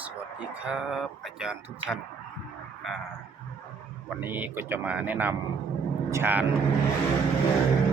สวัสดีครับ อาจารย์ทุกท่าน วันนี้ก็จะมาแนะนำชาน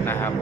นะครับ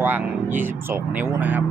กว้าง 22 นิ้วนะครับ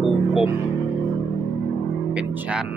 ปูกลม เป็นชาน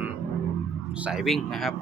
สายวิ่งนะครับ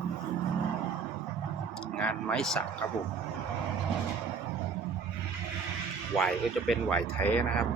งานไม้สักครับผมหวายก็จะเป็นหวายแท้นะครับ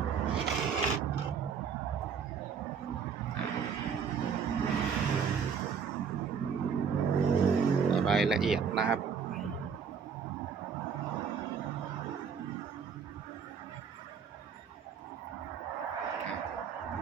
รายละเอียดนะครับ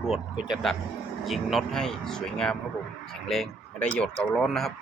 ลวดก็จะดัดยิงน็อตให้สวยงามครับผมแข็งแรงไม่ได้หยดเการ้อนนะครับ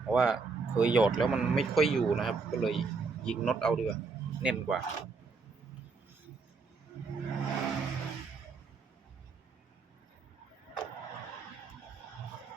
เพราะว่าเคยหยดแล้วมันไม่ค่อยอยู่นะครับ ก็เลยยิงน็อตเอาดีกว่าแน่นกว่า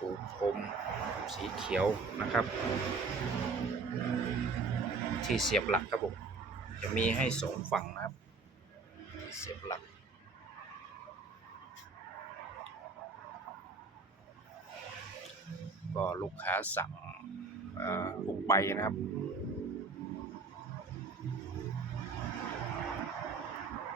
ปูพรมสีเขียวนะครับ ที่เสียบหลักครับผมจะมีให้สองฝั่งนะครับ เสียบหลักก็ลูกค้าสั่งเอ่อลูกใบนะครับ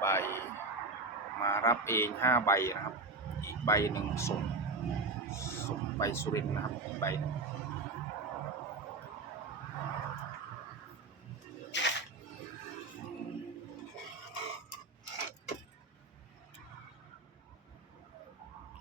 ใบมารับเองห้าใบนะครับ อีกใบหนึ่งส่ง ส่งไปสุรินทร์นะครับใบหนึ่ง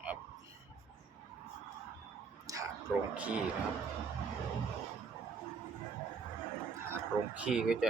ครับถาโรงขี้นะครับถาโรงขี้ก็จะ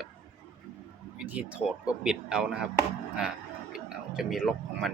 วิธีถอดก็บิดเอานะครับ อ่า บิดเอาจะมีล็อกของมัน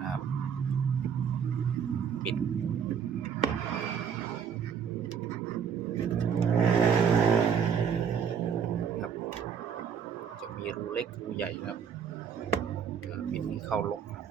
นะครับ ปิด ครับ จะมีรูเล็กรูใหญ่ครับปิดให้เข้าลกนะครับ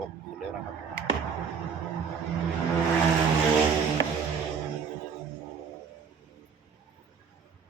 ล็อกอยู่แล้วนะครับ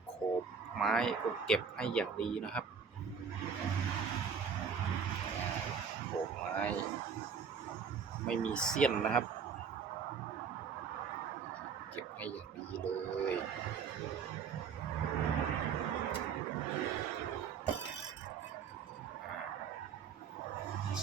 โขบไม้ก็เก็บให้อย่างดีนะครับ โขบไม้ ไม่มีเสี้ยนนะครับ เก็บให้อย่างดีเลย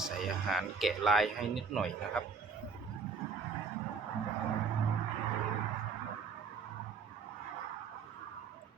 ใส่อาหารแกะลายให้นิดหน่อยนะครับ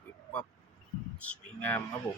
วิบวับสวยงามครับผม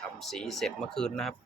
ทำสีเสร็จเมื่อคืนนะครับ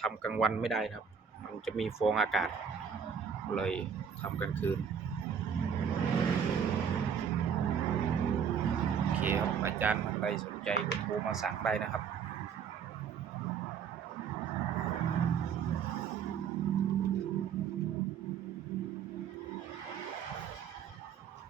ทำกลางวันไม่ได้นะครับ มันจะมีฟองอากาศ เลยทำกลางคืน โอเคครับ อาจารย์ท่านใดสนใจก็โทรมาสั่งได้นะครับ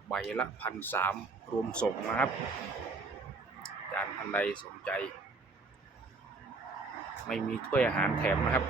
ใบละพันสามรวมส่งนะครับอาจารท่านใดสนใจ ไม่มีถ้วยอาหารแถมนะครับ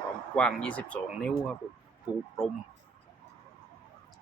ความ กว้าง 22 นิ้วครับผมปูปรม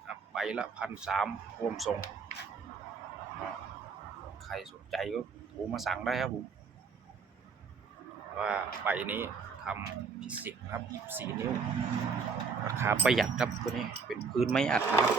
ครับใบละพันสามรวมส่ง ใครสนใจก็โทรมาสั่งได้ครับผม ว่าใบนี้ทำพิเศษนะครับ 24 นิ้ว ราคาประหยัดครับตัวนี้เป็นพื้นไม้อัดนะครับ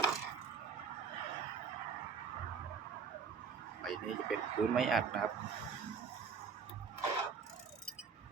ใบนี้จะเป็นพื้นไม้อัดนะครับ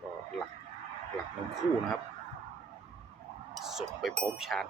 ก็หลักหลักหนึ่งคู่นะครับ ส่งไปพร้อมชาน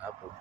ครับผม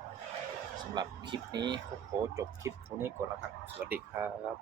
สำหรับคลิปนี้ก็ขอจบคลิปตรงนี้ก่อนนะครับ สวัสดีครับ